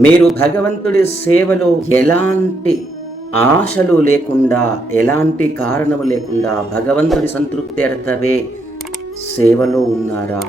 మీరు భగవంతుడి సేవలో ఎలాంటి ఆశలు లేకుండా ఎలాంటి కారణము లేకుండా భగవంతుడి సంతృప్తి అర్థమే సేవలో ఉన్నారా?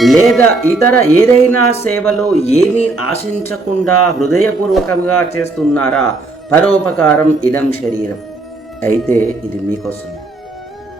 లేదా ఇతర ఏదైనా సేవలో ఏమీ ఆశించకుండా హృదయపూర్వకంగా చేస్తున్నారా? పరోపకారం ఇదం శరీరం. అయితే ఇది మీకోసం.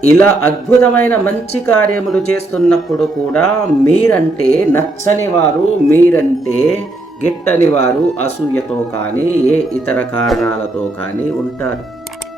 ఇలా అద్భుతమైన మంచి కార్యములు చేస్తున్నప్పుడు కూడా మీరంటే నచ్చని వారు మీరంటే గిట్టని వారు అసూయతో కానీ ఏ ఇతర కారణాలతో కానీ ఉంటారు.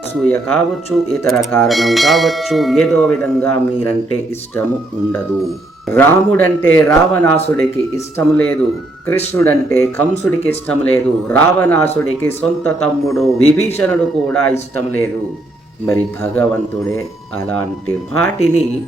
అసూయ కావచ్చు ఇతర కారణం కావచ్చు ఏదో విధంగా మీరంటే ఇష్టము ఉండదు. రాముడంటే రావణాసుడికి ఇష్టం లేదు కృష్ణుడంటే కంసుడికి ఇష్టం లేదు రావణాసుడికి సొంత తమ్ముడు విభీషణుడు కూడా ఇష్టం లేదు. మరి భగవంతుడే అలాంటి వాటిని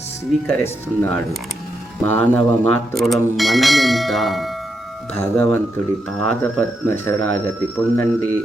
స్వీకరిస్తున్నాడు. మానవ మాతృలం మనమెంత? భగవంతుడి పాదపద్మ శరణాగతి పొందండి.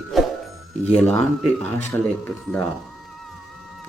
ఎలాంటి ఆశ లేకుండా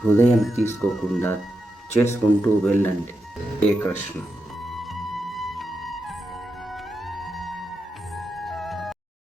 హృదయం తీసుకోకుండా చేసుకుంటూ వెళ్ళండి. ఏ కృష్ణ.